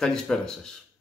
Καλησπέρα σας.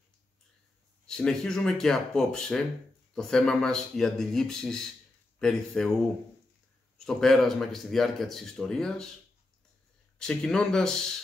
Συνεχίζουμε και απόψε το θέμα μας οι αντιλήψεις περί Θεού στο πέρασμα και στη διάρκεια της ιστορίας, ξεκινώντας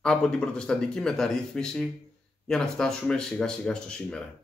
από την προτεσταντική μεταρρύθμιση για να φτάσουμε σιγά σιγά στο σήμερα.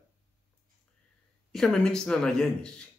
Είχαμε μείνει στην Αναγέννηση.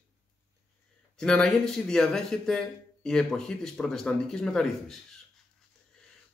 Την Αναγέννηση διαδέχεται η εποχή της προτεσταντικής μεταρρύθμισης.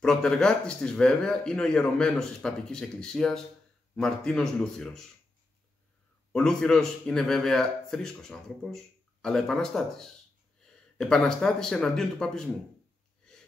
Πρωτεργάτης της βέβαια είναι ο ιερωμένος της Παπικής Εκκλησίας Μαρτίνος Λούθυρος. Ο Λούθυρος είναι βέβαια θρήσκος άνθρωπος, αλλά επαναστάτης. Επαναστάτης εναντίον του παπισμού.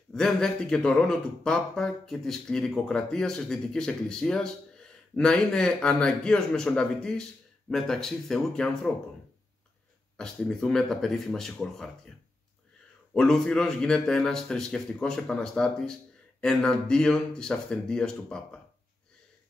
Δεν δέχτηκε το ρόλο του Πάπα και της κληρικοκρατίας της Δυτικής Εκκλησίας να είναι αναγκαίος μεσολαβητής μεταξύ Θεού και ανθρώπων. Ας θυμηθούμε τα περίφημα συγχωροχάρτια. Ο Λούθυρος γίνεται ένας θρησκευτικός επαναστάτης εναντίον της αυθεντίας του Πάπα.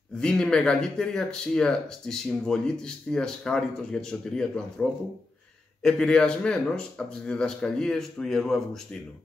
Δίνει μεγαλύτερη αξία στη συμβολή της Θείας Χάριτος για τη σωτηρία του ανθρώπου, επηρεασμένος από τις διδασκαλίες του Ιερού Αυγουστίνου.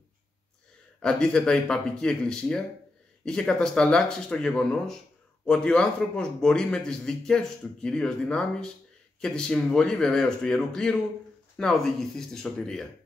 Αντίθετα η Παπική Εκκλησία είχε κατασταλάξει στο γεγονός ότι ο άνθρωπος μπορεί με τις δικές του κυρίως δυνάμεις και τη συμβολή βεβαίως του Ιερού Κλήρου να οδηγηθεί στη σωτηρία.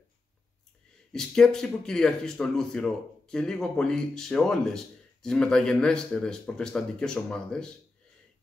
Η σκέψη που κυριαρχεί στο Λούθυρο και λίγο πολύ σε όλες τις μεταγενέστερες προτεσταντικές ομάδες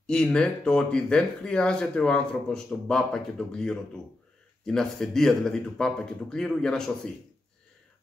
είναι το ότι δεν χρειάζεται ο άνθρωπος τον Πάπα και τον κλήρο του, την αυθεντία δηλαδή του Πάπα και του κλήρου για να σωθεί.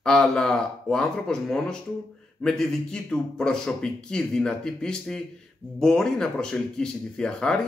Αλλά ο άνθρωπος μόνος του με τη δική του προσωπική δυνατή πίστη μπορεί να προσελκύσει τη Θεία Χάρη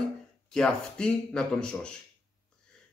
και αυτή να τον σώσει.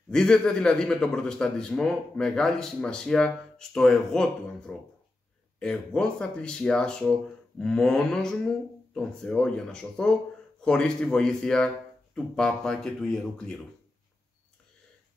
Δίδεται δηλαδή με τον προτεσταντισμό μεγάλη σημασία στο εγώ του ανθρώπου. Εγώ θα πλησιάσω μόνος μου τον Θεό για να σωθώ, χωρίς τη βοήθεια του Πάπα και του Ιερού Κλήρου.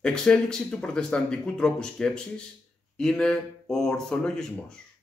Εξέλιξη του προτεσταντικού τρόπου σκέψης είναι ο ορθολογισμός.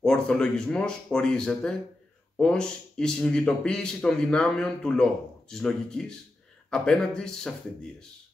Ο ορθολογισμός ορίζεται ως η συνειδητοποίηση των δυνάμεων του λόγου, της λογικής, απέναντι στις αυθεντίες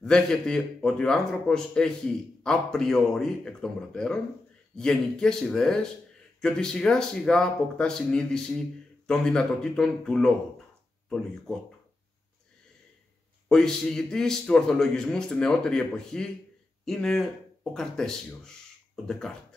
δέχεται ότι ο άνθρωπος έχει απριόρι εκ των προτέρων γενικές ιδέες και ότι σιγά σιγά αποκτά συνείδηση των δυνατοτήτων του λόγου του, το λογικό του. Ο εισηγητής του ορθολογισμού στη νεότερη εποχή είναι ο Καρτέσιος, ο Ντεκάρτ,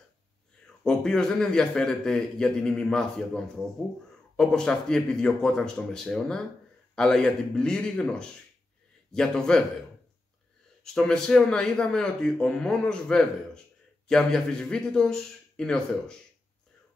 ο οποίος δεν ενδιαφέρεται για την ημιμάθεια του ανθρώπου, όπως αυτή επιδιωκόταν στο Μεσαίωνα, αλλά για την πλήρη γνώση, για το βέβαιο, στο Μεσαίωνα είδαμε ότι ο μόνος βέβαιος και αδιαφυσβήτητος είναι ο Θεός.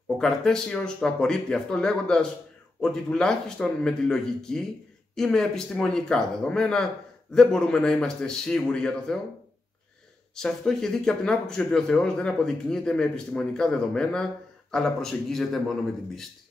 Ο Καρτέσιος το απορρίπτει αυτό λέγοντας ότι τουλάχιστον με τη λογική ή με επιστημονικά δεδομένα δεν μπορούμε να είμαστε σίγουροι για το Θεό. Σε αυτό έχει δει και από την άποψη ότι ο Θεός δεν αποδεικνύεται με επιστημονικά δεδομένα αλλά προσεγγίζεται μόνο με την πίστη.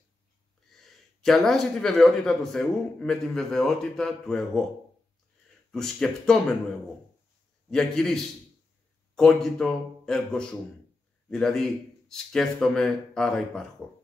Και αλλάζει τη βεβαιότητα του Θεού με την βεβαιότητα του εγώ, του σκεπτόμενου εγώ διακηρύσει κόγκητο έργο δηλαδή σκέφτομαι άρα υπάρχω.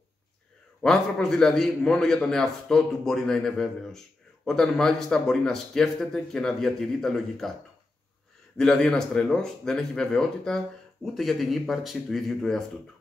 Ο άνθρωπος δηλαδή μόνο για τον εαυτό του μπορεί να είναι βέβαιος, όταν μάλιστα μπορεί να σκέφτεται και να διατηρεί τα λογικά του. Δηλαδή ένας τρελός δεν έχει βεβαιότητα ούτε για την ύπαρξη του ίδιου του εαυτού του.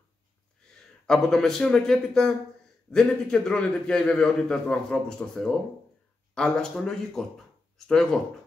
Από το Μεσαίωνα και έπειτα δεν επικεντρώνεται πια η βεβαιότητα του ανθρώπου στο Θεό, αλλά στο λογικό του, στο εγώ του.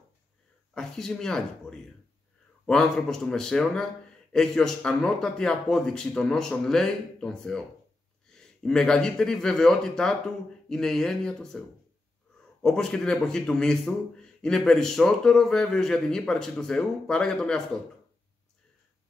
Αρχίζει μια άλλη πορεία. Ο άνθρωπος του Μεσαίωνα έχει ως ανώτατη απόδειξη των όσων λέει τον Θεό. Η μεγαλύτερη βεβαιότητά του είναι η έννοια του Θεού. Όπως και την εποχή του μύθου, είναι περισσότερο βέβαιος για την ύπαρξη του Θεού παρά για τον εαυτό του.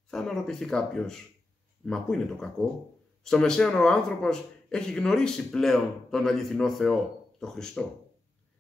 Θα αναρωτηθεί κάποιος, μα πού είναι το κακό; Στο Μεσαίωνα ο άνθρωπος έχει γνωρίσει πλέον τον αληθινό Θεό, τον Χριστό.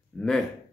Ναι,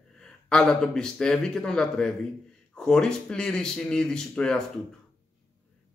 αλλά τον πιστεύει και τον λατρεύει χωρίς πλήρη συνείδηση του εαυτού του.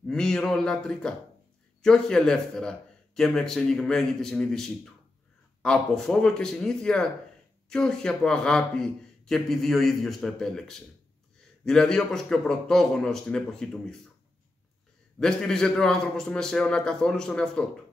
Μυρολατρικά και όχι ελεύθερα και με εξελιγμένη τη συνείδησή του. Από φόβο και συνήθεια και όχι από αγάπη και επειδή ο ίδιος το επέλεξε. Δηλαδή όπως και ο πρωτόγονος στην εποχή του μύθου. Δεν στηρίζεται ο άνθρωπος του Μεσαίωνα καθόλου στον εαυτό του.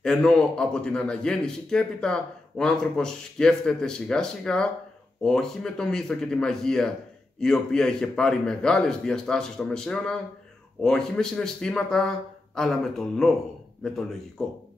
Ενώ από την αναγέννηση και έπειτα ο άνθρωπος σκέφτεται σιγά σιγά όχι με το μύθο και τη μαγεία η οποία είχε πάρει μεγάλες διαστάσεις στο Μεσαίωνα, όχι με συναισθήματα, αλλά με τον λόγο, με το λογικό.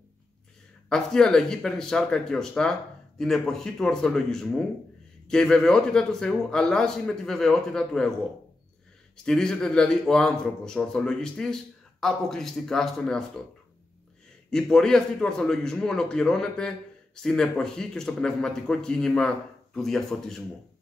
Αυτή η αλλαγή παίρνει σάρκα και οστά την εποχή του ορθολογισμού Και η βεβαιότητα του Θεού αλλάζει με τη βεβαιότητα του εγώ. Στηρίζεται δηλαδή ο άνθρωπος, ο ορθολογιστής, αποκλειστικά στον εαυτό του. Η πορεία αυτή του ορθολογισμού ολοκληρώνεται στην εποχή και στο πνευματικό κίνημα του διαφωτισμού.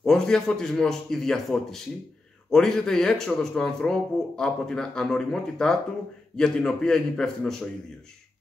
Ως διαφωτισμός η διαφώτιση ορίζεται η έξοδος του ανθρώπου από την ανοριμότητά του για την οποία είναι υπεύθυνος ο ίδιος.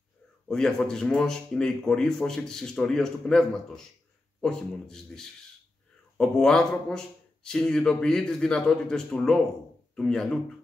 Ο διαφωτισμός είναι η κορύφωση της ιστορίας του πνεύματος, όχι μόνο της δύσης, όπου ο άνθρωπος συνειδητοποιεί τις δυνατότητες του λόγου, του μυαλού του.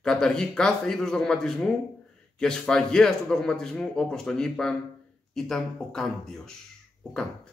Καταργεί κάθε είδους δογματισμού και σφαγέας του δογματισμού, όπως τον είπαν, ήταν ο Κάντιος, ο Κάντ,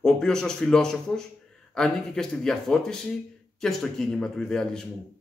ο οποίος ως φιλόσοφος ανήκει και στη διαφώτιση και στο κίνημα του ιδεαλισμού.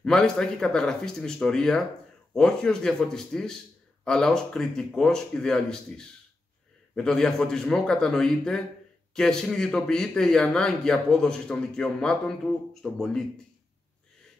Μάλιστα έχει καταγραφεί στην ιστορία όχι ως διαφωτιστής, αλλά ως κριτικός ιδεαλιστής. Με το διαφωτισμό κατανοείται και συνειδητοποιείται η ανάγκη απόδοσης των δικαιωμάτων του στον πολίτη.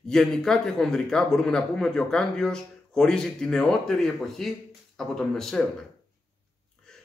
Γενικά και χονδρικά μπορούμε να πούμε ότι ο Κάντιος χωρίζει τη νεότερη εποχή από τον Μεσαίωνα.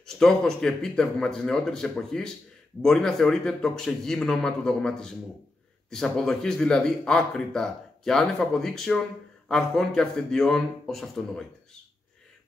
Στόχος και επίτευγμα της νεότερης εποχής μπορεί να θεωρείται το ξεγύμνομα του δογματισμού, της αποδοχής δηλαδή άκρητα και άνευ αποδείξεων αρχών και αυθεντιών ως αυτονόητες.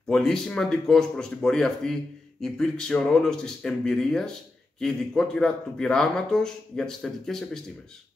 Πολύ σημαντικός προς την πορεία αυτή υπήρξε ο ρόλος της εμπειρίας και ειδικότερα του πειράματος για τις θετικές επιστήμες.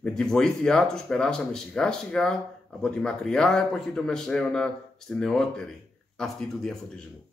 Με τη βοήθειά τους περάσαμε σιγά σιγά από τη μακριά εποχή του Μεσαίωνα στη νεότερη αυτή του διαφωτισμού.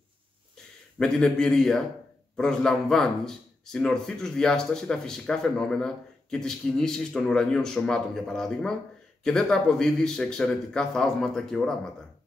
Με την εμπειρία προσλαμβάνεις στην ορθή τους διάσταση τα φυσικά φαινόμενα και τις κινήσεις των ουρανίων σωμάτων για παράδειγμα και δεν τα αποδίδεις σε εξαιρετικά θαύματα και οράματα.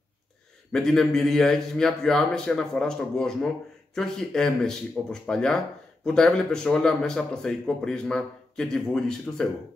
Με την εμπειρία έχεις μια πιο άμεση αναφορά στον κόσμο και όχι έμεση όπως παλιά που τα έβλεπες όλα μέσα από το θεϊκό πρίσμα και τη βούληση του Θεού.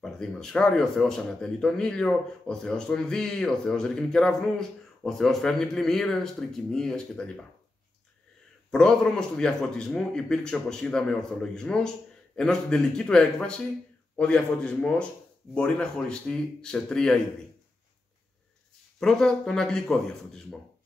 Παραδείγματος χάρη, ο Θεός ανατελεί τον ήλιο, ο Θεός τον δει, ο Θεός ρίχνει κεραυνούς, ο Θεός φέρνει πλημμύρες, τρικυμίες κτλ. Πρόδρομος του διαφωτισμού υπήρξε όπως είδαμε ο ορθολογισμός, ενώ στην τελική του έκβαση ο διαφωτισμός μπορεί να χωριστεί σε τρία είδη. Πρώτα τον αγγλικό διαφωτισμό,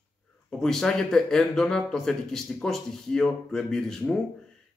όπου εισάγεται έντονα το θετικιστικό στοιχείο του εμπειρισμού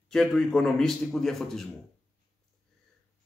και του οικονομίστικου διαφωτισμού.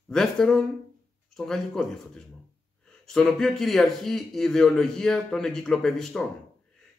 Δεύτερον, στον γαλλικό διαφωτισμό, στον οποίο κυριαρχεί η ιδεολογία των εγκυκλοπαιδιστών,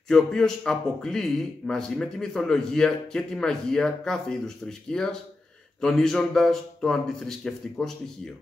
και ο οποίος αποκλείει μαζί με τη μυθολογία και τη μαγεία κάθε είδους θρησκείας, τονίζοντας το αντιθρησκευτικό στοιχείο.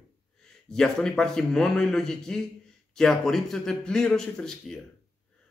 Γι' αυτόν υπάρχει μόνο η λογική και απορρίπτεται πλήρως η θρησκεία.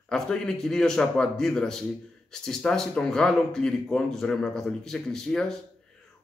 Αυτό έγινε κυρίως από αντίδραση στη στάση των Γάλλων κληρικών της Ρωμαιοκαθολικής Εκκλησίας,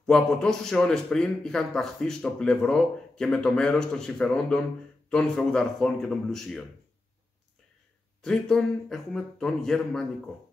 που από τόσους αιώνες πριν είχαν ταχθεί στο πλευρό και με το μέρος των συμφερόντων των φεουδαρχών και των πλουσίων. Τρίτον, έχουμε τον γερμανικό,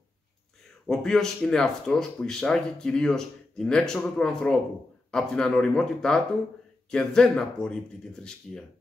ο οποίος είναι αυτός που εισάγει κυρίως την έξοδο του ανθρώπου από την ανοριμότητά του και δεν απορρίπτει την θρησκεία.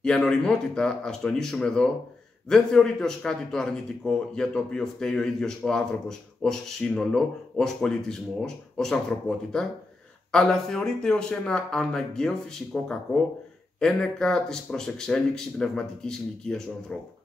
Η ανοριμότητα, ας τονίσουμε εδώ, δεν θεωρείται ως κάτι το αρνητικό για το οποίο φταίει ο ίδιος ο άνθρωπος ως σύνολο, ως πολιτισμός, ως ανθρωπότητα, αλλά θεωρείται ως ένα αναγκαίο φυσικό κακό ένεκα της προσεξέλιξη πνευματικής ηλικίας του ανθρώπου.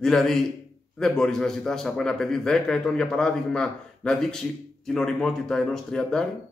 Δηλαδή, δεν μπορείς να ζητάς από ένα παιδί 10 ετών, για παράδειγμα, να δείξει την οριμότητα ενός τριαντάρι.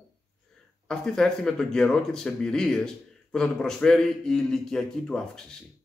Αυτή θα έρθει με τον καιρό και τις εμπειρίες που θα του προσφέρει η ηλικιακή του αύξηση.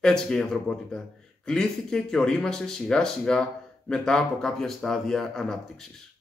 Έτσι και η ανθρωπότητα κλήθηκε και ορίμασε σιγά σιγά μετά από κάποια στάδια ανάπτυξης.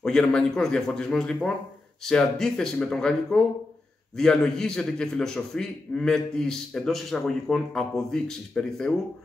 Ο γερμανικός διαφωτισμός λοιπόν, σε αντίθεση με τον γαλλικό, διαλογίζεται και φιλοσοφεί με τις εντός εισαγωγικών αποδείξεις περί Θεού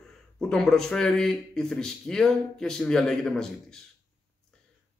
που τον προσφέρει η θρησκεία και συνδιαλέγεται μαζί της.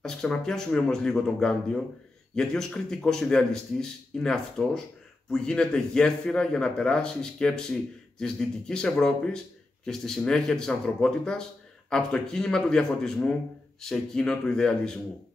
Ας ξαναπιάσουμε όμως λίγο τον Γκάντιο, γιατί ως κριτικός ιδεαλιστής είναι αυτός που γίνεται γέφυρα για να περάσει η σκέψη της Δυτικής Ευρώπης και στη συνέχεια της ανθρωπότητας από το κίνημα του διαφωτισμού σε εκείνο του ιδεαλισμού.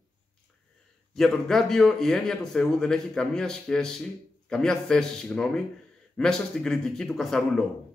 Για τον Γκάντιο η έννοια του Θεού δεν έχει καμία σχέση, καμία θέση, συγγνώμη, μέσα στην κριτική του καθαρού λόγου.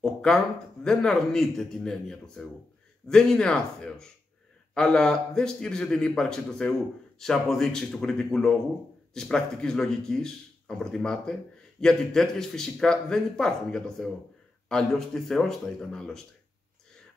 Ο Καντ δεν αρνείται την έννοια του Θεού. Δεν είναι άθεος. Αλλά δεν στήριζε την ύπαρξη του Θεού σε αποδείξεις του κριτικού λόγου, της πρακτικής λογικής, αν προτιμάτε, γιατί τέτοιες φυσικά δεν υπάρχουν για το Θεό. Αλλιώς τι Θεός θα ήταν άλλωστε.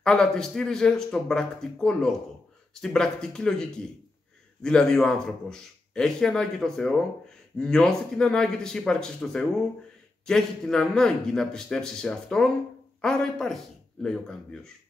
Αλλά τη στήριζε στον πρακτικό λόγο, στην πρακτική λογική. Δηλαδή ο άνθρωπος έχει ανάγκη το Θεό νιώθει την ανάγκη της ύπαρξης του Θεού και έχει την ανάγκη να πιστέψει σε Αυτόν, άρα υπάρχει, λέει ο Κάντιος.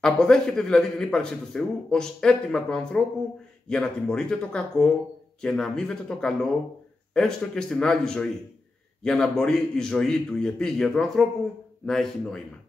Αποδέχεται δηλαδή την ύπαρξη του Θεού ως αίτημα του ανθρώπου για να τιμωρείται το κακό και να αμείβεται το καλό, έστω και στην άλλη ζωή, για να μπορεί η ζωή του, η επίγεια του ανθρώπου, να έχει νόημα.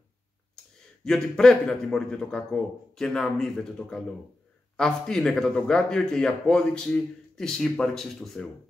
Διότι πρέπει να τιμωρείται το κακό και να αμείβεται το καλό. Αυτή είναι κατά τον Κάντιο και η απόδειξη της ύπαρξης του Θεού.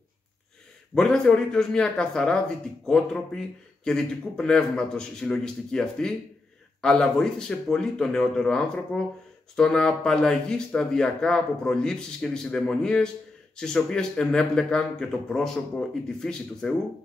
Μπορεί να θεωρείται ως μια καθαρά δυτικότροπη και δυτικού πνεύματος η συλλογιστική αυτή, αλλά βοήθησε πολύ τον νεότερο άνθρωπο στο να απαλλαγεί σταδιακά από προλήψεις και δυσιδαιμονίες στις οποίες ενέπλεκαν και το πρόσωπο ή τη φύση του Θεού,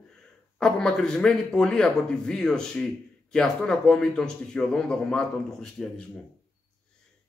απομακρυσμένοι πολύ από τη βίωση και αυτόν ακόμη των στοιχειωδών δογμάτων του χριστιανισμού.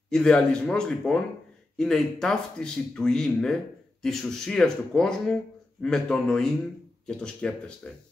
Ιδεαλισμός λοιπόν είναι η ταύτιση του είναι, της ουσίας του κόσμου με το νοήν και το σκέπτεστε.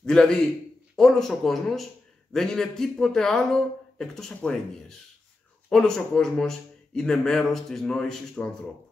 Δηλαδή όλος ο κόσμος δεν είναι τίποτε άλλο εκτός από έννοιες. Όλος ο κόσμος είναι μέρος της νόησης του ανθρώπου.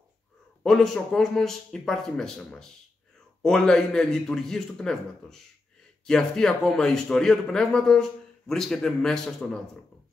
Όλος ο κόσμος υπάρχει μέσα μας. Όλα είναι λειτουργίες του πνεύματος. Και αυτή ακόμα η ιστορία του πνεύματος βρίσκεται μέσα στον άνθρωπο.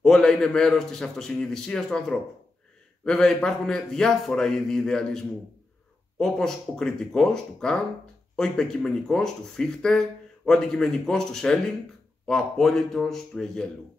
Όλα είναι μέρος της αυτοσυνειδησίας του ανθρώπου. Βέβαια υπάρχουν διάφορα είδη ιδεαλισμού, όπως ο κριτικός του Καντ, ο υπεκειμενικός του Φίχτε, ο αντικειμενικός του Σέλινγκ, ο απόλυτος του Αιγέλου.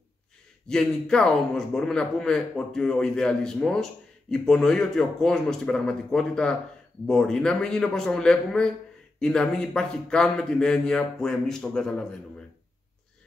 Γενικά όμως μπορούμε να πούμε ότι ο ιδεαλισμός υπονοεί ότι ο κόσμος στην πραγματικότητα μπορεί να μην είναι όπως τον βλέπουμε ή να μην υπάρχει καν με την έννοια που εμείς τον καταλαβαίνουμε.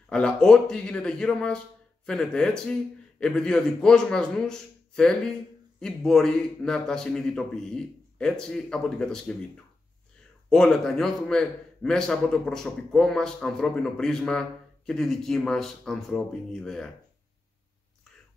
Αλλά ό,τι γίνεται γύρω μας φαίνεται έτσι επειδή ο δικός μας νους θέλει ή μπορεί να τα συνειδητοποιεί έτσι από την κατασκευή του. Όλα τα νιώθουμε μέσα από το προσωπικό μας ανθρώπινο πρίσμα και τη δική μας ανθρώπινη ιδέα.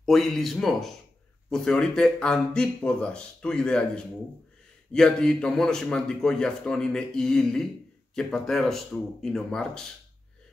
Ο ηλισμός που θεωρείται αντίποδας του ιδεαλισμού, γιατί το μόνο σημαντικό για αυτόν είναι η ύλη και πατέρας του είναι ο Μάρξ,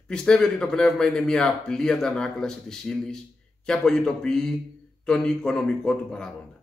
πιστεύει ότι το πνεύμα είναι μια απλή αντανάκλαση της ύλης και απολυτοποιεί τον οικονομικό του παράγοντα.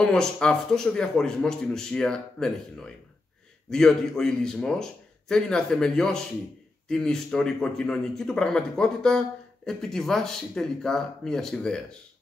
Όμως αυτός ο διαχωρισμός στην ουσία δεν έχει νόημα, διότι ο υλισμός θέλει να θεμελιώσει την ιστορικοκοινωνική του πραγματικότητα επί τη βάση τελικά μιας ιδέας,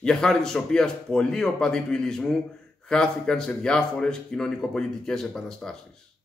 για χάρη της οποίας πολλοί οπαδοί του υλισμού χάθηκαν σε διάφορες κοινωνικοπολιτικές επαναστάσεις.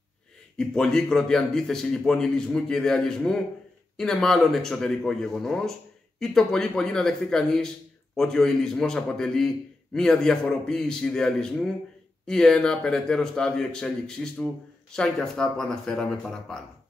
Η πολύκροτη αντίθεση λοιπόν υλισμού και ιδεαλισμού είναι μάλλον εξωτερικό γεγονός ή το πολύ πολύ να δεχθεί κανείς ότι ο υλισμός αποτελεί μία διαφοροποίηση ιδεαλισμού ή ένα περαιτέρω στάδιο εξέλιξής του, σαν και αυτά που αναφέραμε παραπάνω.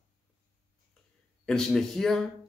Εν συνεχεία,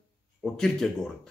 ο Κίρκεγκορτ,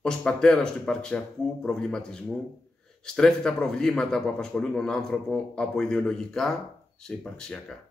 ως πατέρας του υπαρξιακού προβληματισμού, στρέφει τα προβλήματα που απασχολούν τον άνθρωπο από ιδεολογικά σε υπαρξιακά.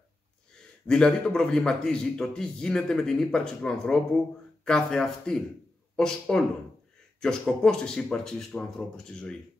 Δηλαδή τον προβληματίζει το τι γίνεται με την ύπαρξη του ανθρώπου κάθε αυτήν, ως όλων, και ο σκοπός της ύπαρξης του ανθρώπου στη ζωή.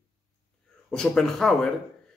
Ο Σοπενχάουερ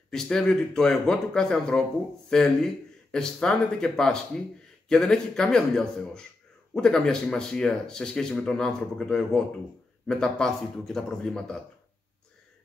πιστεύει ότι το εγώ του κάθε ανθρώπου θέλει, αισθάνεται και πάσχει και δεν έχει καμία δουλειά ο Θεός. Ούτε καμία σημασία σε σχέση με τον άνθρωπο και το εγώ του, με τα πάθη του και τα προβλήματά του.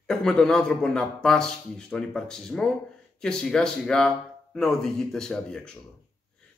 Έχουμε τον άνθρωπο να πάσχει στον υπαρξισμό και σιγά σιγά να οδηγείται σε αδιέξοδο.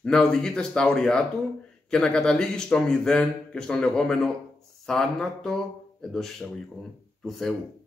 Να οδηγείται στα όρια του και να καταλήγει στο μηδέν και στον λεγόμενο θάνατο εντός εισαγωγικών του Θεού.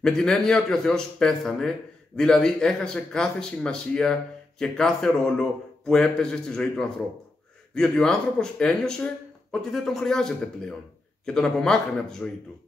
Με την έννοια ότι ο Θεός πέθανε, δηλαδή έχασε κάθε σημασία και κάθε ρόλο που έπαιζε στη ζωή του ανθρώπου. Διότι ο άνθρωπος ένιωσε ότι δεν τον χρειάζεται πλέον και τον απομάκρυνε από τη ζωή του.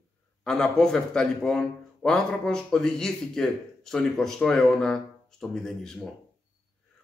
Αναπόφευκτα λοιπόν ο άνθρωπος οδηγήθηκε στον 20ο αιώνα στο μηδενισμό.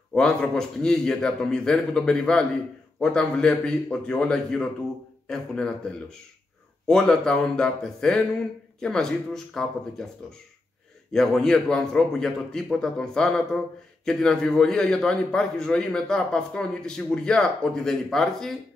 Ο άνθρωπος πνίγεται από το μηδέν που τον περιβάλλει όταν βλέπει ότι όλα γύρω του έχουν ένα τέλος. Όλα τα όντα πεθαίνουν και μαζί τους κάποτε και αυτός. Η αγωνία του ανθρώπου για το τίποτα, τον θάνατο και την αμφιβολία για το αν υπάρχει ζωή μετά από αυτόν ή τη σιγουριά ότι δεν υπάρχει,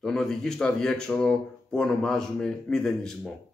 τον οδηγεί στο αδιέξοδο που ονομάζουμε μηδενισμό.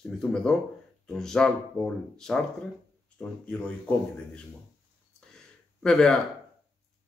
Θυμηθούμε εδώ τον Ζαλ Πολ Σάρτρε στον ηρωικό μηδενισμό. Βέβαια,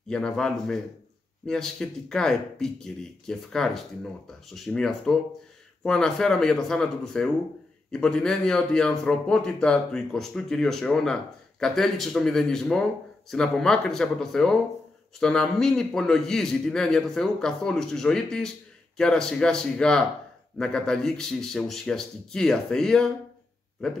για να βάλουμε μια σχετικά επίκαιρη και ευχάριστη νότα στο σημείο αυτό που αναφέραμε για το θάνατο του Θεού υπό την έννοια ότι η ανθρωπότητα του 20ου κυρίως αιώνα κατέληξε στο μηδενισμό στην απομάκρυνση από το Θεό, στο να μην υπολογίζει την έννοια του Θεού καθόλου στη ζωή της και άρα σιγά σιγά να καταλήξει σε ουσιαστική αθεία, πρέπει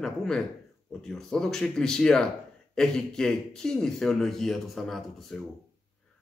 να πούμε ότι η Ορθόδοξη Εκκλησία έχει και εκείνη η θεολογία του θανάτου του Θεού,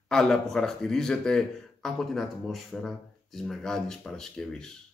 αλλά που χαρακτηρίζεται από την ατμόσφαιρα της Μεγάλης Παρασκευής.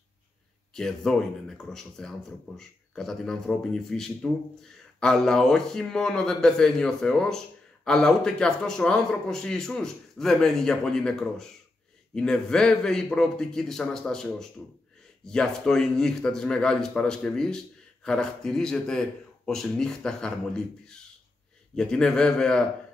Και εδώ είναι νεκρός ο Θεάνθρωπος, κατά την ανθρώπινη φύση του, αλλά όχι μόνο δεν πεθαίνει ο Θεός, αλλά ούτε και αυτός ο άνθρωπος Ιησούς δεν μένει για πολύ νεκρός. Είναι βέβαιη η προοπτική της Αναστάσεώς Του. Γι' αυτό η νύχτα της Μεγάλης Παρασκευής χαρακτηρίζεται ως νύχτα χαρμολύπης. Γιατί είναι βέβαια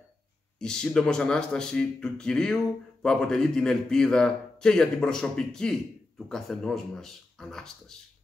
η σύντομος Ανάσταση του Κυρίου που αποτελεί την ελπίδα και για την προσωπική του καθενός μας Ανάσταση.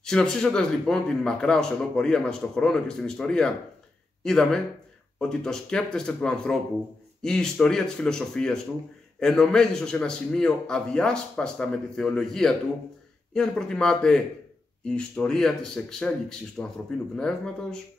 Συνοψίζοντας λοιπόν την μακρά ως εδώ πορεία μας στον χρόνο και στην ιστορία, είδαμε ότι το σκέπτεστε του ανθρώπου, η ιστορία της φιλοσοφίας του, ενωμένης σε ένα σημείο αδιάσπαστα με τη θεολογία του, ή αν προτιμάτε η ιστορία της εξέλιξης του ανθρωπίνου πνεύματος,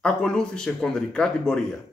ακολούθησε χονδρικά την πορεία.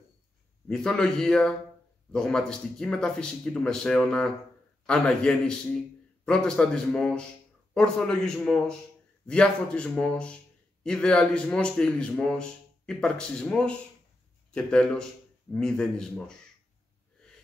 Μυθολογία, δογματιστική μεταφυσική του Μεσαίωνα, αναγέννηση, προτεσταντισμός, ορθολογισμός, διαφωτισμός, ιδεαλισμός και ηλισμός, υπαρξισμός και τέλος μηδενισμός.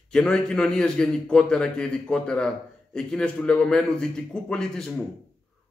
Και ενώ οι κοινωνίες γενικότερα και ειδικότερα εκείνες του λεγόμενου δυτικού πολιτισμού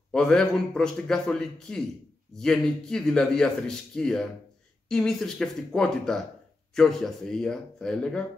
οδεύουν προς την καθολική, γενική δηλαδή αθρησκεία ή μη θρησκευτικότητα και όχι αθεία θα έλεγα,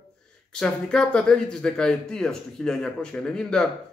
ξαφνικά από τα τέλη της δεκαετίας του 1990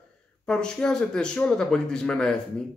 παρουσιάζεται σε όλα τα πολιτισμένα έθνη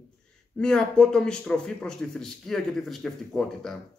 μία απότομη στροφή προς τη θρησκεία και τη θρησκευτικότητα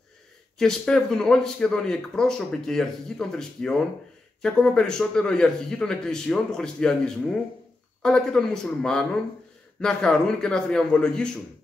και σπέβδουν όλοι σχεδόν οι εκπρόσωποι και οι αρχηγοί των θρησκειών και ακόμα περισσότερο οι αρχηγοί των εκκλησιών του χριστιανισμού αλλά και των μουσουλμάνων να χαρούν και να θριαμβολογήσουν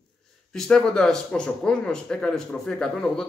πιστεύοντας πως ο κόσμος έκανε στροφή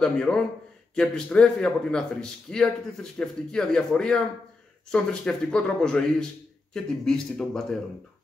180 μοιρών και επιστρέφει από την αθρησκεία και τη θρησκευτική αδιαφορία στον θρησκευτικό τρόπο ζωής και την πίστη των πατέρων του.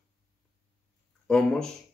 Όμως,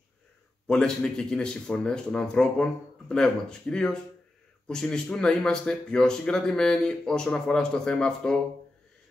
πολλές είναι και εκείνες οι φωνές των ανθρώπων, του πνεύματος κυρίως, που συνιστούν να είμαστε πιο συγκρατημένοι όσον αφορά στο θέμα αυτό,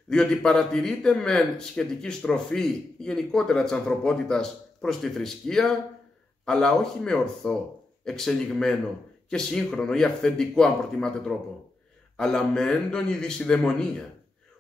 διότι παρατηρείται με σχετική στροφή γενικότερα της ανθρωπότητας προς τη θρησκεία, αλλά όχι με ορθό, εξελιγμένο και σύγχρονο ή αυθεντικό αν προτιμάτε τρόπο, αλλά με έντονη δυσιδαιμονία,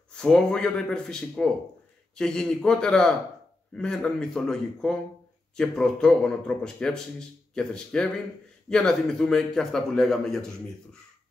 φόβο για το υπερφυσικό και γενικότερα με έναν μυθολογικό και πρωτόγονο τρόπο σκέψης και θρησκεύει για να θυμηθούμε και αυτά που λέγαμε για τους μύθους.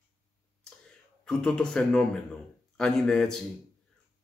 Τούτο το φαινόμενο, αν είναι έτσι,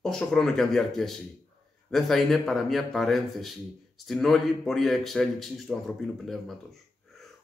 όσο χρόνο και αν διαρκέσει, δεν θα είναι παρά μια παρένθεση στην όλη πορεία εξέλιξης του ανθρωπίνου πνεύματος.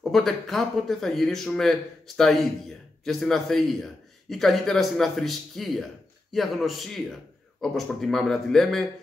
Οπότε κάποτε θα γυρίσουμε στα ίδια και στην αθεία ή καλύτερα στην αθρησκεία ή αγνωσία, όπως προτιμάμε να τη λέμε,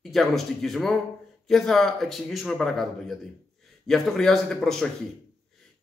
ή και αγνωστικισμό και θα εξηγήσουμε παρακάτω το γιατί. Γι' αυτό χρειάζεται προσοχή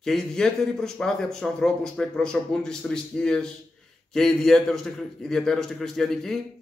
και ιδιαίτερη προσπάθεια από τους ανθρώπους που εκπροσωπούν τις θρησκείες και ιδιαίτερος στη χριστιανική,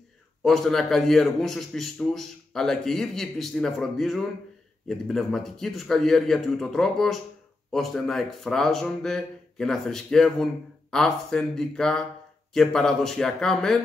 ώστε να καλλιεργούν στους πιστούς, αλλά και οι ίδιοι οι πιστοί να φροντίζουν για την πνευματική τους καλλιέργεια του ούτω τρόπος, ώστε να εκφράζονται και να θρησκεύουν αυθεντικά και παραδοσιακά μεν,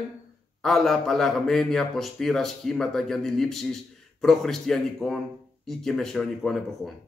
αλλά απαλλαγμένοι από στήρα σχήματα και αντιλήψεις προχριστιανικών ή και μεσαιωνικών εποχών.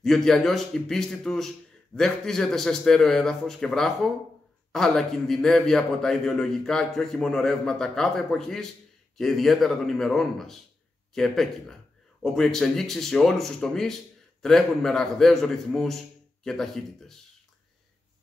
Διότι αλλιώς η πίστη τους δεν χτίζεται σε στέρεο έδαφος και βράχο, αλλά κινδυνεύει από τα ιδεολογικά και όχι μόνο ρεύματα κάθε εποχής και ιδιαίτερα των ημερών μας και επέκεινα, όπου οι εξελίξεις σε όλους τους τομείς τρέχουν με ραγδαίους ρυθμούς και ταχύτητες.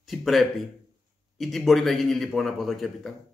Τι πρέπει ή τι μπορεί να γίνει λοιπόν από εδώ και έπειτα;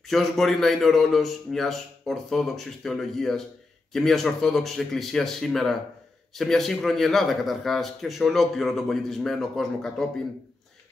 Ποιος μπορεί να είναι ο ρόλος μιας ορθόδοξης θεολογίας και μιας ορθόδοξης εκκλησίας σήμερα σε μια σύγχρονη Ελλάδα καταρχάς και σε ολόκληρο τον πολιτισμένο κόσμο κατόπιν,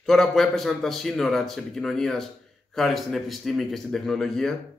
τώρα που έπεσαν τα σύνορα της επικοινωνίας χάρη στην επιστήμη και στην τεχνολογία.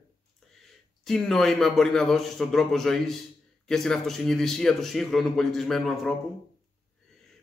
Τι νόημα μπορεί να δώσει στον τρόπο ζωής και στην αυτοσυνειδησία του σύγχρονου πολιτισμένου ανθρώπου;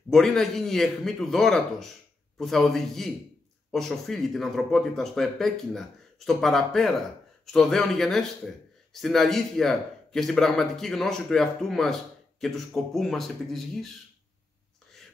Μπορεί να γίνει η αιχμή του δόρατος που θα οδηγεί ως οφείλει την ανθρωπότητα στο επέκεινα, στο παραπέρα, στο δέον γενέστε, στην αλήθεια και στην πραγματική γνώση του εαυτού μας και του σκοπού μας επί της γης.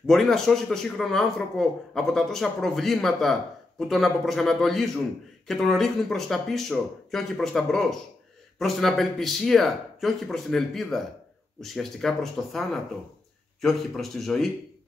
Μπορεί να σώσει το σύγχρονο άνθρωπο από τα τόσα προβλήματα που που τον αποπροσανατολίζουν και τον ρίχνουν προς τα πίσω και όχι προς τα μπρος, προς την απελπισία και όχι προς την ελπίδα, ουσιαστικά προς το θάνατο και όχι προς τη ζωή.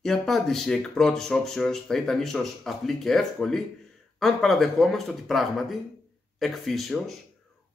Η απάντηση εκ πρώτης όψεως θα ήταν ίσως απλή και εύκολη, αν παραδεχόμαστε ότι πράγματι, εκ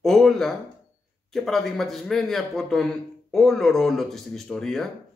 όλα και παραδειγματισμένοι από τον όλο ρόλο της στην ιστορία,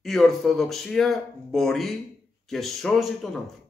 η Ορθοδοξία μπορεί και σώζει τον άνθρωπο.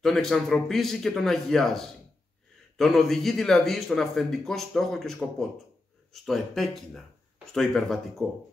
Τον εξανθρωπίζει και τον αγιάζει. Τον οδηγεί δηλαδή στον αυθεντικό στόχο και σκοπό του. Στο επέκεινα, στο υπερβατικό.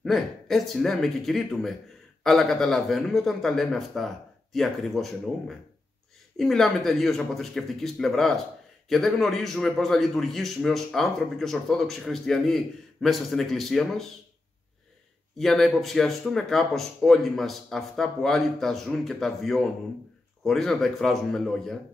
Ναι, έτσι λέμε και κηρύττουμε, αλλά καταλαβαίνουμε όταν τα λέμε αυτά τι ακριβώς εννοούμε. Ή μιλάμε τελείως από θρησκευτικής πλευράς και δεν γνωρίζουμε πώς να λειτουργήσουμε ως άνθρωποι και ως ορθόδοξοι χριστιανοί μέσα στην εκκλησία μας. Για να υποψιαστούμε κάπως όλοι μας αυτά που άλλοι τα ζουν και τα βιώνουν, χωρίς να τα εκφράζουν με λόγια,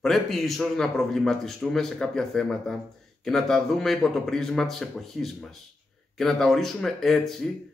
πρέπει ίσως να προβληματιστούμε σε κάποια θέματα και να τα δούμε υπό το πρίσμα της εποχής μας και να τα ορίσουμε έτσι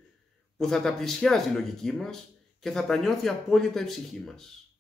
που θα τα πλησιάζει η λογική μας και θα τα νιώθει απόλυτα η ψυχή μας.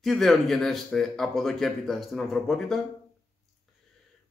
Τι δέον γενέστε από εδώ και έπειτα στην ανθρωπότητα;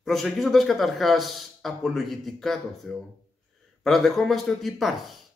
Προσεγγίζοντας καταρχάς απολογητικά τον Θεό, παραδεχόμαστε ότι υπάρχει.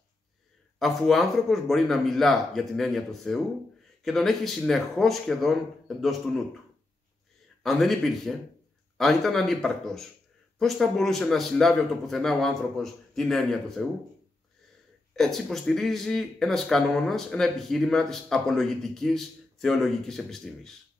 Αφού ο άνθρωπος μπορεί να μιλά για την έννοια του Θεού και τον έχει συνεχώς σχεδόν εντός του νου του. Αν δεν υπήρχε, αν ήταν ανύπαρκτος, πώς θα μπορούσε να συλλάβει από το πουθενά ο άνθρωπος την έννοια του Θεού; Έτσι υποστηρίζει ένας κανόνας, ένα επιχείρημα της απολογητικής θεολογικής επιστήμης.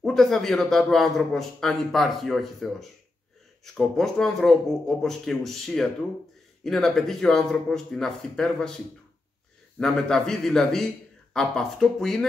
Ούτε θα διερωτά του άνθρωπος αν υπάρχει ή όχι Θεός. Σκοπός του ανθρώπου, όπως και ουσία του, είναι να πετύχει ο άνθρωπος την αυθυπέρβασή του. Να μεταβεί δηλαδή από αυτό που είναι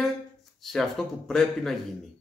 σε αυτό που πρέπει να γίνει.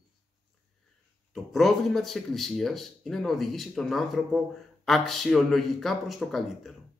Το πρόβλημα της Εκκλησίας είναι να οδηγήσει τον άνθρωπο αξιολογικά προς το καλύτερο.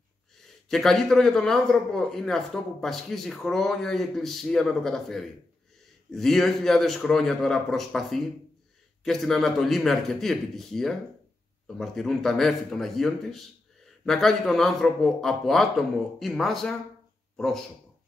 Και καλύτερο για τον άνθρωπο είναι αυτό που πασχίζει χρόνια η Εκκλησία να το καταφέρει. Δύο χιλιάδες χρόνια τώρα προσπαθεί και στην Ανατολή με αρκετή επιτυχία το μαρτυρούν τα νέφη των Αγίων της, να κάνει τον άνθρωπο από άτομο ή μάζα πρόσωπο.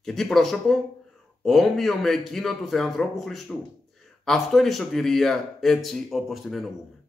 Και τι πρόσωπο; Όμοιο με εκείνο του Θεανθρώπου Χριστού. Αυτό είναι η σωτηρία έτσι όπως την εννοούμε.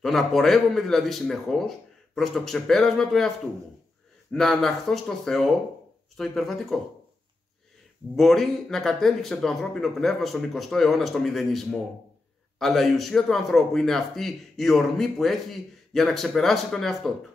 Το να πορεύομαι δηλαδή συνεχώς προς το ξεπέρασμα του εαυτού μου. Να αναχθώ στο Θεό, στο υπερβατικό. Μπορεί να κατέληξε το ανθρώπινο πνεύμα στον 20ο αιώνα στο μηδενισμό, αλλά η ουσία του ανθρώπου είναι αυτή η ορμή που έχει για να ξεπεράσει τον εαυτό του.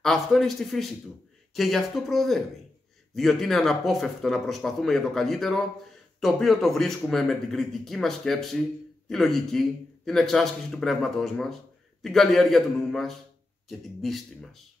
Αυτό είναι στη φύση του και γι' αυτό προοδεύει. Διότι είναι αναπόφευκτο να προσπαθούμε για το καλύτερο, το οποίο το βρίσκουμε με την κριτική μας σκέψη, τη λογική, την εξάσκηση του πνεύματός μας, την καλλιέργεια του νου μας και την πίστη μας.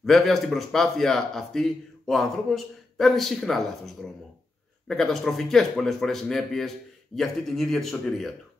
Βέβαια στην προσπάθεια αυτή ο άνθρωπος παίρνει συχνά λάθος δρόμο, με καταστροφικές πολλές φορές συνέπειες για αυτή την ίδια τη σωτηρία του.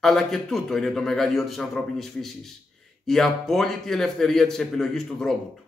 Αλλά και τούτο είναι το μεγαλείο της ανθρώπινης φύσης, η απόλυτη ελευθερία της επιλογής του δρόμου του.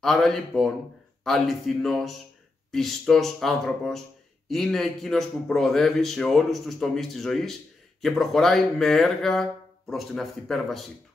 Άρα λοιπόν, αληθινός, πιστός άνθρωπος είναι εκείνος που προοδεύει σε όλους τους τομείς της ζωής και προχωράει με έργα προς την αυθυπέρβασή του.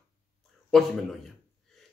Όχι με λόγια.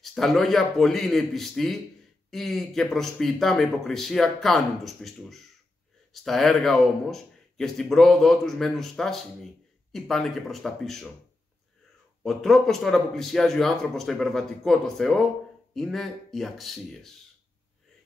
Στα λόγια πολλοί είναι οι πιστοί ή και προσποιητά με υποκρισία κάνουν τους πιστούς. Στα έργα όμως και στην πρόοδό τους μένουν στάσιμοι ή πάνε και προς τα πίσω. Ο τρόπος τώρα που πλησιάζει ο άνθρωπος στο υπερβατικό το Θεό είναι οι αξίες.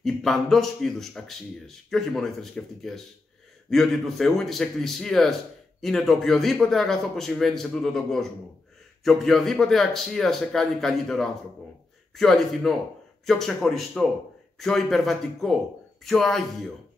Οι παντός είδους αξίες και όχι μόνο οι θρησκευτικές. Διότι του Θεού ή της Εκκλησίας είναι το οποιοδήποτε αγαθό που συμβαίνει σε τούτο τον κόσμο και οποιοδήποτε αξία σε κάνει καλύτερο άνθρωπο. Πιο αληθινό, πιο ξεχωριστό, πιο υπερβατικό, πιο άγιο.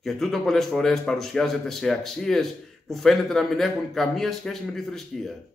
Και τούτο πολλές φορές παρουσιάζεται σε αξίες που φαίνεται να μην έχουν καμία σχέση με τη θρησκεία.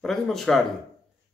Παραδείγματος χάρη,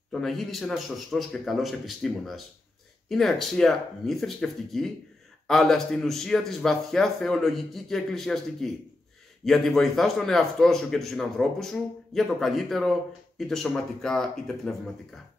το να γίνεις ένας σωστός και καλός επιστήμονας είναι αξία μη θρησκευτική, αλλά στην ουσία της βαθιά θεολογική και εκκλησιαστική. Γιατί βοηθάς τον εαυτό σου και τους συνανθρώπους σου για το καλύτερο, είτε σωματικά είτε πνευματικά.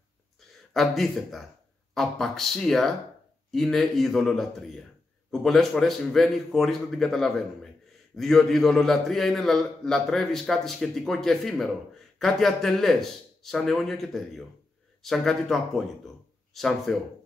Αντίθετα, απαξία είναι η ειδωλολατρεία που πολλές φορές συμβαίνει χωρίς να την καταλαβαίνουμε. Διότι η δολολατρία είναι να λατρεύεις κάτι σχετικό και εφήμερο, κάτι ατελές, σαν αιώνιο και τέλειο, σαν κάτι το απόλυτο, σαν Θεό.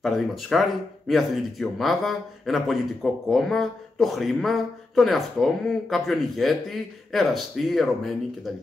Παραδείγματος χάρη, μια αθλητική ομάδα, ένα πολιτικό κόμμα, το χρήμα, τον εαυτό μου, κάποιον ηγέτη, εραστή, ερωμένη κτλ.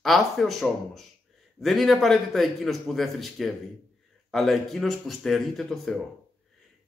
Άθεος όμως δεν είναι απαραίτητα εκείνος που δεν θρησκεύει, αλλά εκείνος που στερείται το Θεό.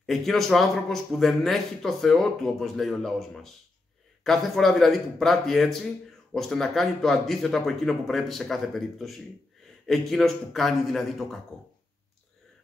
Εκείνος ο άνθρωπος που δεν έχει το Θεό του, όπως λέει ο λαός μας. Κάθε φορά δηλαδή που πράττει έτσι, ώστε να κάνει το αντίθετο από εκείνο που πρέπει σε κάθε περίπτωση, εκείνος που κάνει δηλαδή το κακό.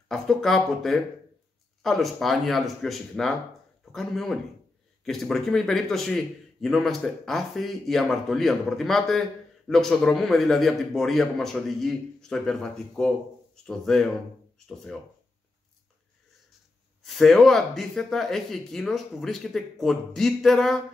Αυτό κάποτε, άλλο σπάνια, άλλο πιο συχνά, το κάνουμε όλοι. Και στην προκείμενη περίπτωση γινόμαστε άθεοι ή αμαρτωλοί, αν το προτιμάτε, λοξοδρομούμε δηλαδή από την πορεία που μας οδηγεί στο υπερβατικό, στο δέον, στο Θεό. Θεό αντίθετα έχει εκείνος που βρίσκεται κοντύτερα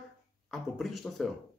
από πριν στο Θεό.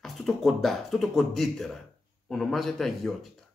Αυτό το κοντά, αυτό το κοντύτερα ονομάζεται αγιότητα.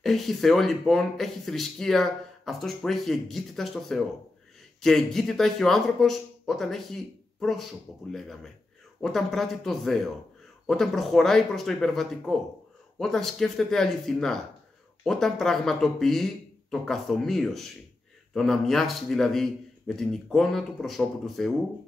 Έχει Θεό λοιπόν, έχει θρησκεία αυτός που έχει εγκύτητα στο Θεό. Και εγκύτητα έχει ο άνθρωπος όταν έχει πρόσωπο που λέγαμε. Όταν πράττει το δέο. Όταν προχωράει προς το υπερβατικό. Όταν σκέφτεται αληθινά. Όταν πραγματοποιεί το καθομοίωση. Το να μοιάσει δηλαδή με την εικόνα του προσώπου του Θεού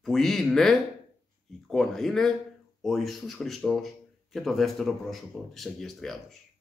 που είναι, η εικόνα είναι ο Ιησούς Χριστός και το δεύτερο πρόσωπο της Αγίας Τριάδος.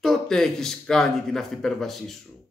Τότε έχεις κάνει την αυτοπέρβασή σου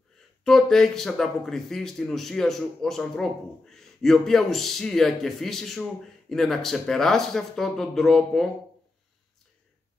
τότε έχεις ανταποκριθεί στην ουσία σου ως ανθρώπου, η οποία ουσία και φύση σου είναι να ξεπεράσεις αυτόν τον τρόπο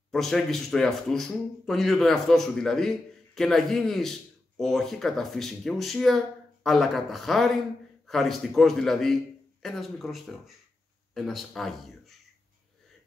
προσέγγισης του εαυτού σου, τον ίδιο τον εαυτό σου δηλαδή, και να γίνεις όχι κατά φύση και ουσία, αλλά κατά χάριν, χαριστικός δηλαδή, ένας μικρός Θεός, ένας Άγιος.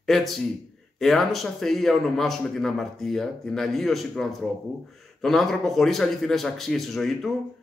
Έτσι, εάν ως αθεία ονομάσουμε την αμαρτία, την αλλίωση του ανθρώπου, τον άνθρωπο χωρίς αληθινές αξίες στη ζωή του,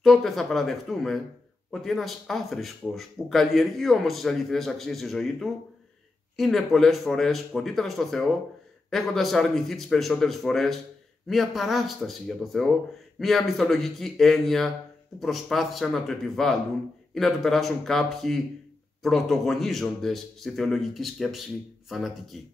τότε θα παραδεχτούμε ότι ένας άθρησκος που καλλιεργεί όμως τις αληθινές αξίες στη ζωή του, είναι πολλές φορές κοντύτερα στο Θεό, έχοντας αρνηθεί τις περισσότερες φορές μία παράσταση για το Θεό, μία μυθολογική έννοια που προσπάθησαν να το επιβάλλουν ή να το περάσουν κάποιοι πρωτογονίζοντες στη θεολογική σκέψη φανατική.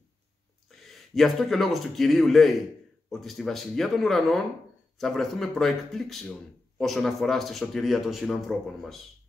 Γι' αυτό και ο λόγος του Κυρίου λέει ότι στη Βασιλεία των Ουρανών θα βρεθούμε προεκπλήξεων όσον αφορά στη σωτηρία των συνανθρώπων μας.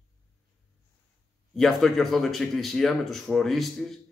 Γι' αυτό και η Ορθόδοξη Εκκλησία με τους φορείς της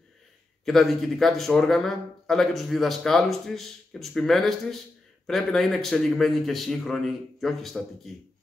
και τα διοικητικά της όργανα, αλλά και τους διδασκάλους της και τους ποιμένες της, πρέπει να είναι εξελιγμένη και σύγχρονη και όχι στατική.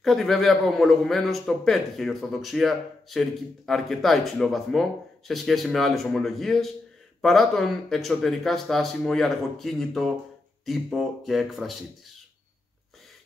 Κάτι βέβαια που ομολογουμένως το πέτυχε η Ορθοδοξία σε αρκετά υψηλό βαθμό σε σχέση με άλλες ομολογίες, παρά τον εξωτερικά στάσιμο ή αργοκίνητο τύπο και έκφρασή της.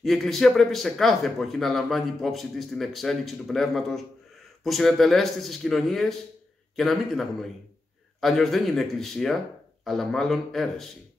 Η Εκκλησία πρέπει σε κάθε εποχή να λαμβάνει υπόψη της την εξέλιξη του πνεύματος που συνετελέστη στις κοινωνίες και να μην την αγνοεί. Αλλιώς δεν είναι Εκκλησία, αλλά μάλλον αίρεση.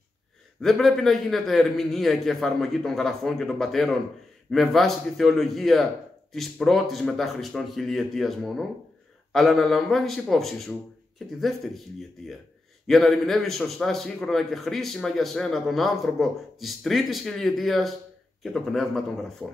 Δεν πρέπει να γίνεται ερμηνεία και εφαρμογή των γραφών και των πατέρων με βάση τη θεολογία της πρώτης μετά Χριστόν χιλιετίας μόνο, αλλά να λαμβάνεις υπόψη σου και τη δεύτερη χιλιετία για να ερμηνεύεις σωστά, σύγχρονα και χρήσιμα για σένα τον άνθρωπο της τρίτης χιλιετίας και το πνεύμα των γραφών.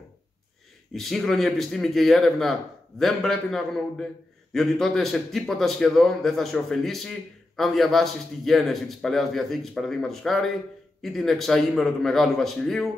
Η σύγχρονη επιστήμη και η έρευνα δεν πρέπει να αγνοούνται, διότι τότε σε τίποτα σχεδόν δεν θα σε ωφελήσει αν διαβάσεις τη γένεση της Παλαιάς Διαθήκης παραδείγματος χάρη ή την εξαήμερο του Μεγάλου Βασιλείου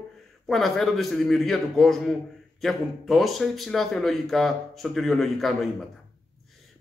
που αναφέρονται στη δημιουργία του κόσμου και έχουν τόσα υψηλά θεολογικά σωτηριολογικά νοήματα.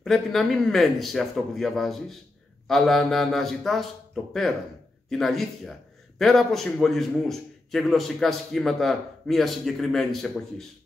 Πρέπει να μην μένεις σε αυτό που διαβάζεις, αλλά να αναζητάς το πέραν, την αλήθεια, πέρα από συμβολισμούς και γλωσσικά σχήματα μιας συγκεκριμένης εποχής.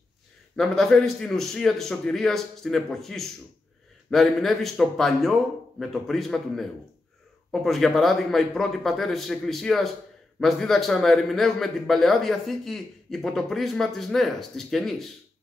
Να μεταφέρεις την ουσία της σωτηρίας στην εποχή σου. Να ερμηνεύεις το παλιό με το πρίσμα του νέου. Όπως για παράδειγμα οι πρώτοι πατέρες της Εκκλησίας μας δίδαξαν να ερμηνεύουμε την Παλαιά Διαθήκη υπό το πρίσμα της νέας, της καινής.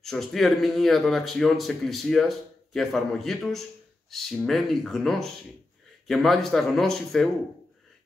Σωστή ερμηνεία των αξιών της Εκκλησίας και εφαρμογή τους σημαίνει γνώση και μάλιστα γνώση Θεού.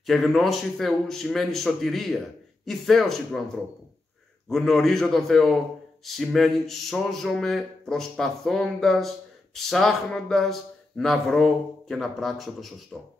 Και γνώση Θεού σημαίνει σωτηρία ή θέωση του ανθρώπου. Γνωρίζω τον Θεό σημαίνει σώζομαι προσπαθώντας, ψάχνοντας να βρω και να πράξω το σωστό.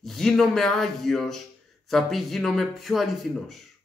Γίνομαι Άγιος θα πει γίνομαι πιο αληθινός.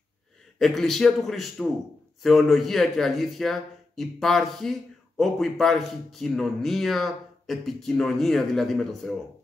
Εκκλησία του Χριστού, θεολογία και αλήθεια υπάρχει όπου υπάρχει κοινωνία, επικοινωνία δηλαδή με τον Θεό.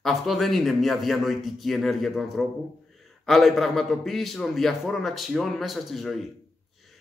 Αυτό δεν είναι μια διανοητική ενέργεια του ανθρώπου, αλλά η πραγματοποίηση των διαφόρων αξιών μέσα στη ζωή.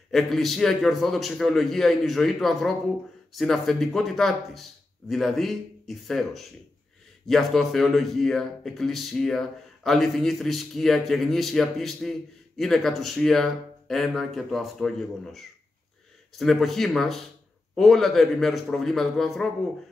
Εκκλησία και Ορθόδοξη Θεολογία είναι η ζωή του ανθρώπου στην αυθεντικότητά της, δηλαδή η θέωση. Γι' αυτό θεολογία, εκκλησία, αληθινή θρησκεία και γνήσια πίστη είναι κατ' ουσία ένα και το αυτό γεγονός. Στην εποχή μας όλα τα επιμέρους προβλήματα του ανθρώπου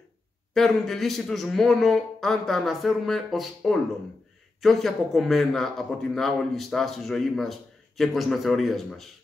παίρνουν τη λύση τους μόνο αν τα αναφέρουμε ως όλων και όχι αποκομμένα από την άολη στάση ζωή μας και κοσμοθεωρίας μας.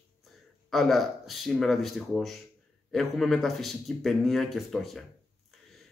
Αλλά σήμερα δυστυχώς έχουμε μεταφυσική παινία και φτώχεια.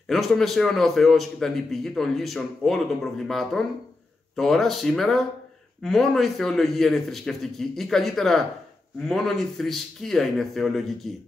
Ενώ στο Μεσαίωνα ο Θεός ήταν η πηγή των λύσεων όλων των προβλημάτων, τώρα, σήμερα, μόνο η θεολογία είναι θρησκευτική ή καλύτερα μόνο η θρησκεία είναι θεολογική.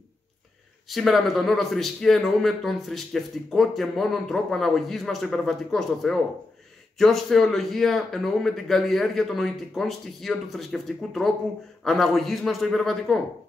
Σήμερα με τον όρο θρησκεία εννοούμε τον θρησκευτικό και μόνον τρόπο αναγωγής μας στο υπερβατικό, στο Θεό. Και ως θεολογία εννοούμε την καλλιέργεια των νοητικών στοιχείων του θρησκευτικού τρόπου αναγωγής μας στο υπερβατικό.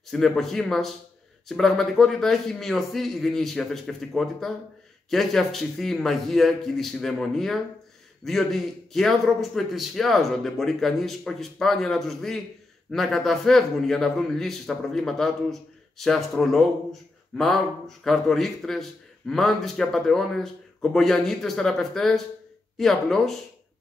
Στην εποχή μας, στην πραγματικότητα έχει μειωθεί η γνήσια θρησκευτικότητα και έχει αυξηθεί η μαγεία και η δυσιδαιμονία, διότι και άνθρωπους που εκκλησιάζονται μπορεί κανείς όχι σπάνια να τους δει να καταφεύγουν για να βρουν λύσεις στα προβλήματά τους σε αστρολόγους, μάγους, χαρτορίκτρες, μάντις και απατεώνες, κομπογιανίτες θεραπευτές ή απλώς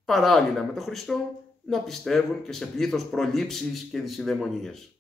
παράλληλα με τον Χριστό να πιστεύουν και σε πλήθος προλήψεις και δυσιδαιμονίες.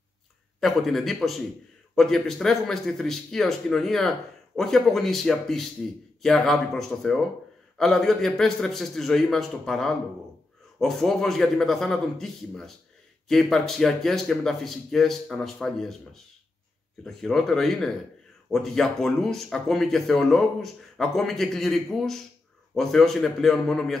Έχω την εντύπωση ότι επιστρέφουμε στη θρησκεία ως κοινωνία όχι από γνήσια πίστη και αγάπη προς το Θεό, αλλά διότι επέστρεψε στη ζωή μας το παράλογο, ο φόβος για τη μεταθάνατον τύχη μας και οι υπαρξιακές και μεταφυσικές ανασφάλειές μας. Και το χειρότερο είναι ότι για πολλούς, ακόμη και θεολόγους, ακόμη και κληρικούς, ο Θεός είναι πλέον μόνο μια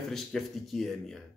θρησκευτική έννοια.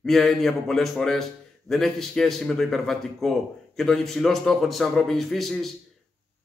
Μια έννοια που πολλές φορές δεν έχει σχέση με το υπερβατικό και τον υψηλό στόχο της ανθρώπινης φύσης,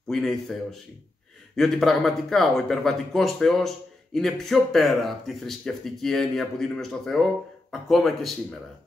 που είναι η θέωση. Διότι πραγματικά ο υπερβατικός Θεός είναι πιο πέρα από τη θρησκευτική έννοια που δίνουμε στο Θεό, ακόμα και σήμερα.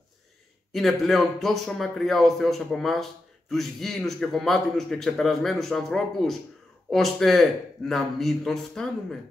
Είναι πλέον τόσο μακριά ο Θεός από μας, τους γήινους και χωμάτινους και ξεπερασμένους ανθρώπους, ώστε να μην τον φτάνουμε.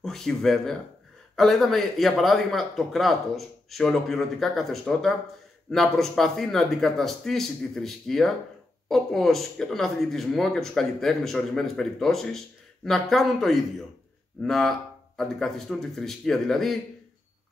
Όχι βέβαια, αλλά είδαμε για παράδειγμα το κράτος σε ολοκληρωτικά καθεστώτα να προσπαθεί να αντικαταστήσει τη θρησκεία όπως και τον αθλητισμό και τους καλλιτέχνες σε ορισμένες περιπτώσεις να κάνουν το ίδιο. Να αντικαθιστούν τη θρησκεία δηλαδή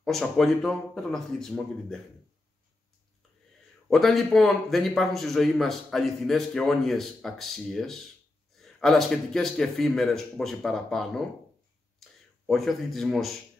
ως απόλυτο με τον αθλητισμό και την τέχνη. Όταν λοιπόν δεν υπάρχουν στη ζωή μας αληθινές και όνειες αξίες, αλλά σχετικές και εφήμερες όπως οι παραπάνω, όχι ο αθλητισμός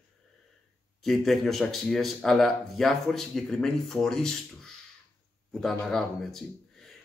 και οι τέχνη αξίες, αλλά διάφοροι συγκεκριμένοι φορείς τους που τα αναγάγουν έτσι,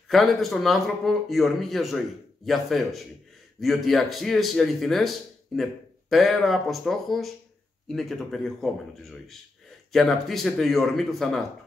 χάνεται στον άνθρωπο η ορμή για ζωή, για θέωση, διότι οι αξίες οι αληθινές είναι πέρα από στόχος, είναι και το περιεχόμενο της ζωής και αναπτύσσεται η ορμή του θανάτου.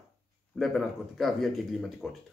Βλέπε ναρκωτικά, βία και εγκληματικότητα.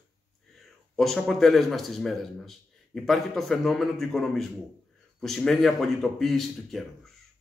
Ως αποτέλεσμα στις μέρες μας υπάρχει το φαινόμενο του οικονομισμού, που σημαίνει απολυτοποίηση του κέρδους.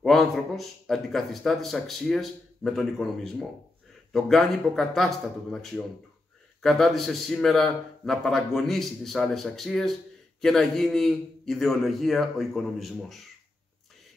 Ο άνθρωπος αντικαθιστά τις αξίες με τον οικονομισμό. Τον κάνει υποκατάστατο των αξιών του. Κατάντησε σήμερα να παραγωνίσει τις άλλες αξίες και να γίνει ιδεολογία ο οικονομισμός.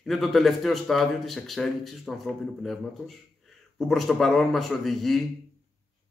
Είναι το τελευταίο στάδιο της εξέλιξης του ανθρώπινου πνεύματος που προς το παρόν μας οδηγεί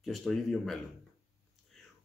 και στο ίδιο μέλλον.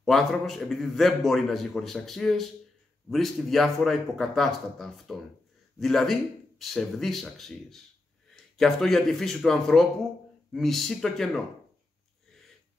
Ο άνθρωπος, επειδή δεν μπορεί να ζει χωρίς αξίες, βρίσκει διάφορα υποκατάστατα αυτών. Δηλαδή, ψευδείς αξίες. Και αυτό για τη φύση του ανθρώπου μισεί το κενό.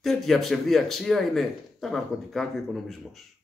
Τέτοια ψευδή αξία είναι τα ναρκωτικά και ο οικονομισμός.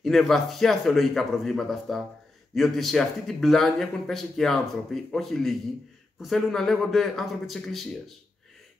Είναι βαθιά θεολογικά προβλήματα αυτά, διότι σε αυτή την πλάνη έχουν πέσει και άνθρωποι, όχι λίγοι, που θέλουν να λέγονται άνθρωποι της Εκκλησίας.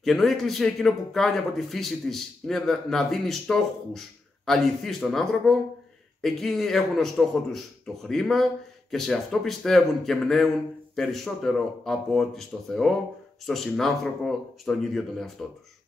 Και ενώ η Εκκλησία εκείνο που κάνει από τη φύση της είναι να δίνει στόχους αληθή στον άνθρωπο, εκείνοι έχουν ως στόχο τους το χρήμα και σε αυτό πιστεύουν και μνέουν περισσότερο από ότι στο Θεό, στο συνάνθρωπο, στον ίδιο τον εαυτό τους.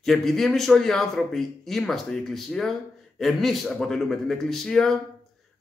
Και επειδή εμείς όλοι οι άνθρωποι είμαστε η Εκκλησία, εμείς αποτελούμε την Εκκλησία,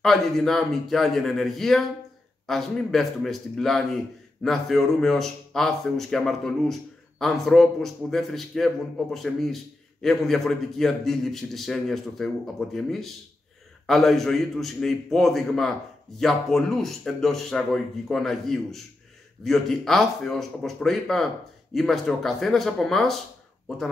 άλλη δυνάμει και άλλη ενεργεία, ας μην πέφτουμε στην πλάνη να θεωρούμε ως άθεους και αμαρτωλούς ανθρώπους που δεν θρησκεύουν όπως εμείς έχουν διαφορετική αντίληψη της έννοιας του Θεού από ότι εμείς, αλλά η ζωή τους είναι υπόδειγμα για πολλούς εντός εισαγωγικών Αγίους, διότι άθεος, όπως προείπα, είμαστε ο καθένας από μας όταν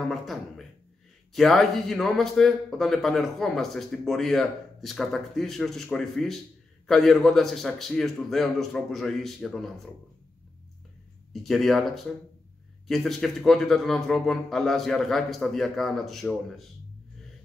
αμαρτάνουμε. Και Άγιοι γινόμαστε όταν επανερχόμαστε στην πορεία της κατακτήσεως της κορυφής, καλλιεργώντας τις αξίες του δέοντος τρόπου ζωής για τον άνθρωπο. Οι καιροί άλλαξαν και η θρησκευτικότητα των ανθρώπων αλλάζει αργά και σταδιακά ανά τους αιώνες.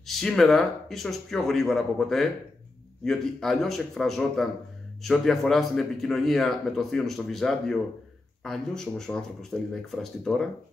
Σήμερα, ίσως πιο γρήγορα από ποτέ, διότι αλλιώς εκφραζόταν σε ό,τι αφορά στην επικοινωνία με το Θείο στο Βυζάντιο, αλλιώς όμως ο άνθρωπος θέλει να εκφραστεί τώρα,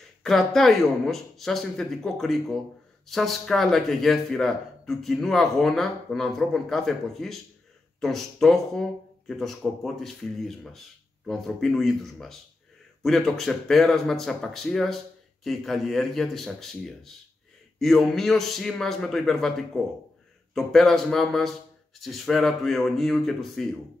κρατάει όμως σαν συνθετικό κρίκο, σαν σκάλα και γέφυρα του κοινού αγώνα των ανθρώπων κάθε εποχής, τον στόχο και το σκοπό της φυλής μας, του ανθρωπίνου είδους μας, που είναι το ξεπέρασμα της απαξίας και η καλλιέργεια της αξίας. Η ομοίωσή μας με το υπερβατικό, το πέρασμά μας στη σφαίρα του αιωνίου και του θείου,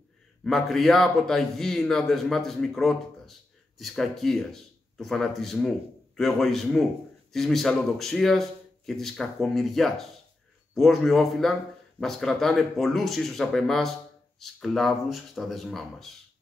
μακριά από τα γήινα δεσμά της μικρότητας, της κακίας, του φανατισμού, του εγωισμού, της μυσαλλοδοξίας και της κακομοιριάς, που ως μειόφυλαν μας κρατάνε πολλούς ίσως από εμάς σκλάβους στα δεσμά μας,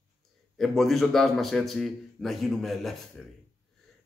εμποδίζοντάς μας έτσι να γίνουμε ελεύθεροι.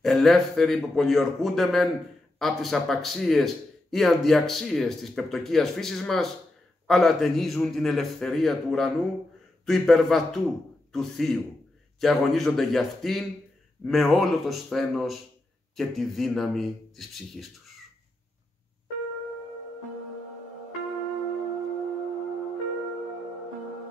Ελεύθεροι που πολιορκούνται μεν από τις απαξίες ή αντιαξίες της πεπτοκίας φύσης μας, αλλά ταινίζουν την ελευθερία του ουρανού, του υπερβατού, του Θείου και αγωνίζονται για αυτήν με όλο το σθένος και τη δύναμη της ψυχής τους.